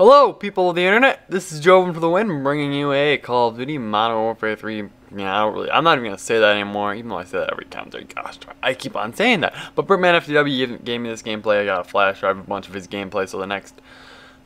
Hello, people of the internet. This is Joven for the win, bringing you a Call of Duty Modern Warfare 3. Yeah, I don't really. I'm not even gonna say that anymore, even though I say that every commentary. Gosh, I keep on saying that. But Brickman FTW gave me this gameplay. I got a flash drive, a bunch of his gameplay. So the next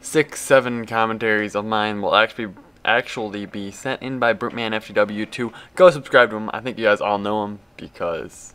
six, seven commentaries of mine will actually actually be sent in by Brickman FTW to go subscribe to him. I think you guys all know him because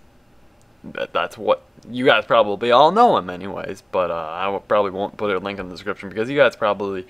that's what you guys probably all know him anyways, but uh, I probably won't put a link in the description because you guys probably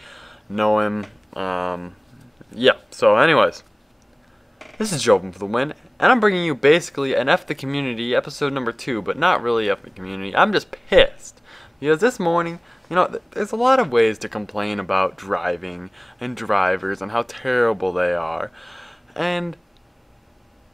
know him. Um, yeah, so anyways, this is Joven for the win, and I'm bringing you basically an F the Community episode number two, but not really F the Community. I'm just pissed because this morning, you know, there's a lot of ways to complain about driving and drivers and how terrible they are, and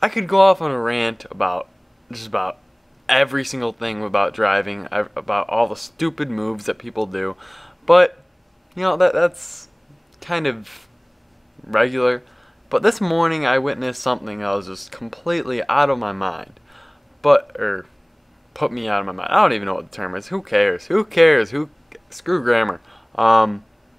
I could go off on a rant about just about every single thing about driving, about all the stupid moves that people do. But, you know, that that's kind of regular. But this morning I witnessed something I was just completely out of my mind. But, or, put me out of my mind. I don't even know what the term is. Who cares? Who cares? Who, screw grammar. Um,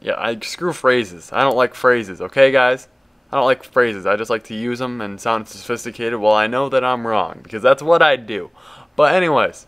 yeah, I screw phrases. I don't like phrases, okay, guys? I don't like phrases. I just like to use them and sound sophisticated. Well, I know that I'm wrong because that's what I do. But anyways,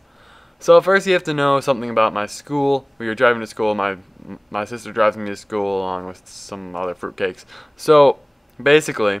so first you have to know something about my school. We were driving to school. My my sister drives me to school along with some other fruitcakes. So basically,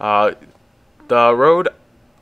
uh, the road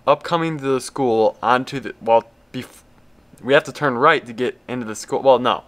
upcoming to the school onto the well, we have to turn right to get into the school. Well, no,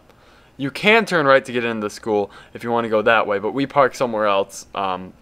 you can turn right to get into the school if you want to go that way, but we park somewhere else um,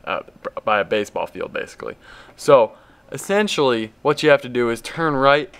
by a baseball field, basically. So essentially, what you have to do is turn right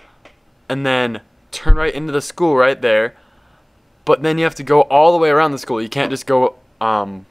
and then turn right into the school right there. But then you have to go all the way around the school. You can't just go um,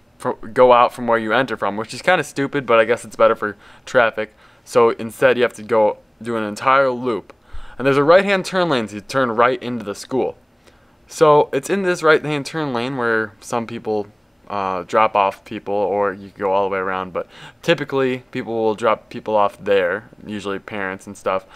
go out from where you enter from, which is kind of stupid, but I guess it's better for traffic. So instead, you have to go do an entire loop. And there's a right-hand turn lane, so you turn right into the school. So it's in this right hand turn lane where some people uh, drop off people or you can go all the way around but typically people will drop people off there usually parents and stuff.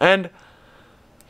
And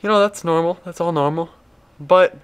you know that's normal. That's all normal. But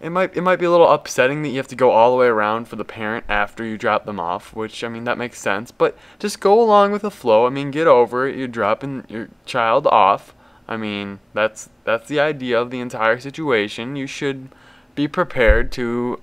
it might it might be a little upsetting that you have to go all the way around for the parent after you drop them off which I mean that makes sense. But just go along with the flow. I mean get over it. You're dropping your child off I mean, that's that's the idea of the entire situation. You should be prepared to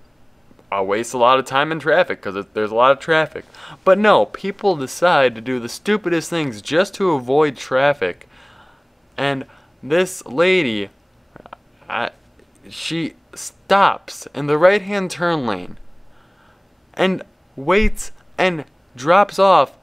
uh, waste a lot of time in traffic because there's a lot of traffic. But no, people decide to do the stupidest things just to avoid traffic. And this lady, I, she stops in the right-hand turn lane and waits and drops off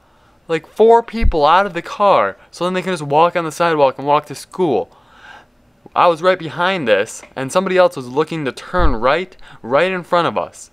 like four people out of the car so then they can just walk on the sidewalk and walk to school. I was right behind this and somebody else was looking to turn right, right in front of us.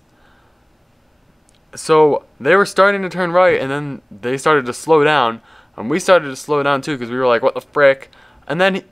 So they were starting to turn right and then they started to slow down and we started to slow down too because we were like, what the frick? And then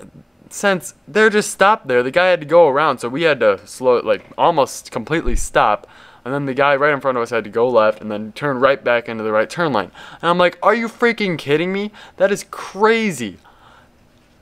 since they're just stopped there, the guy had to go around so we had to slow, like almost completely stop and then the guy right in front of us had to go left and then turn right back into the right turn lane. And I'm like, are you freaking kidding me? That is crazy.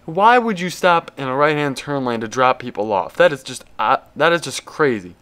Why would you stop in a right-hand turn lane to drop people off? That is just uh, that is just crazy.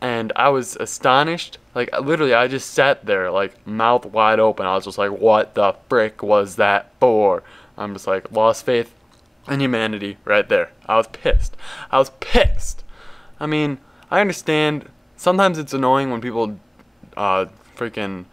And I was astonished. Like literally, I just sat there like mouth wide open. I was just like, what the frick was that for? I'm just like lost faith in humanity right there. I was pissed. I was pissed. I mean, I understand sometimes it's annoying when people uh, freaking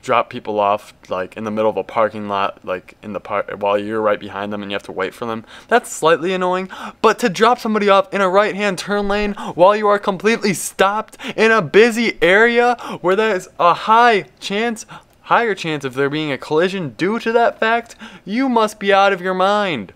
drop people off like in the middle of a parking lot like in the park while you're right behind them and you have to wait for them. That's slightly annoying but to drop somebody off in a right hand turn lane while you are completely stopped in a busy area where there's a high chance higher chance of there being a collision due to that fact you must be out of your mind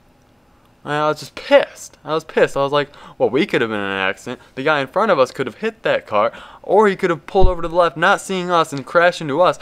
I was just pissed. I was pissed. I was like, well, we could have been in an accident. The guy in front of us could have hit that car, or he could have pulled over to the left, not seeing us, and crashed into us.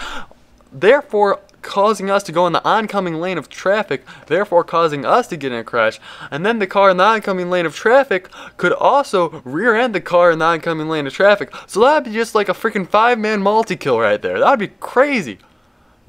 Therefore, causing us to go in the oncoming lane of traffic, therefore causing us to get in a crash. And then the car in the oncoming lane of traffic could also rear end the car in the oncoming lane of traffic. So that'd be just like a freaking five man multi kill right there. That'd be crazy.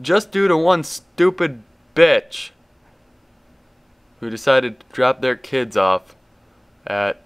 Just due to one stupid bitch who decided to drop their kids off at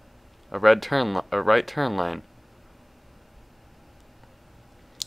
a red turn a right turn lane.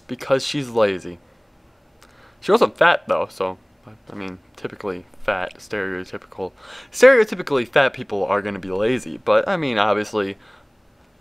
because she's lazy. She wasn't fat though, so I mean, typically fat, stereotypical, stereotypically fat people are going to be lazy. But I mean, obviously,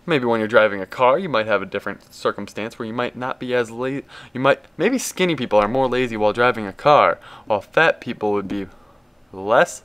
maybe when you're driving a car, you might have a different circumstance where you might not be as lazy. You might maybe skinny people are more lazy while driving a car, while fat people would be less.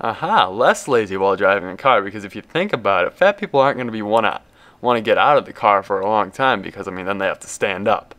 Aha, less lazy while driving a car because if you think about it, fat people aren't going to be wanna want to get out of the car for a long time because I mean then they have to stand up,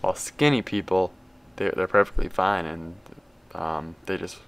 while skinny people they're, they're perfectly fine and um, they just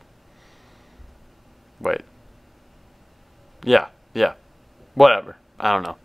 wait. Yeah, yeah, whatever. I don't know.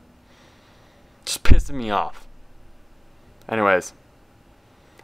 Just pissing me off. Anyways,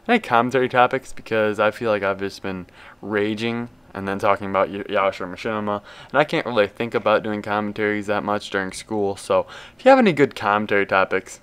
any commentary topics because I feel like I've just been raging and then talking about Yashiro Machinima, and I can't really think about doing commentaries that much during school. So if you have any good commentary topics,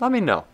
let me know.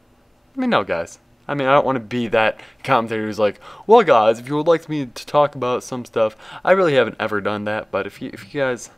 Let me know, guys. I mean, I don't want to be that commentator who's like, well, guys, if you would like me to talk about some stuff, I really haven't ever done that. But if you if you guys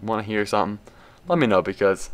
want to hear something, let me know because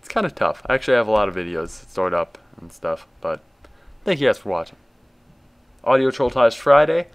it's kind of tough. I actually have a lot of videos stored up and stuff. But thank you guys for watching. Audio Troll Ties Friday.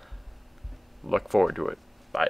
Look forward to it. Bye.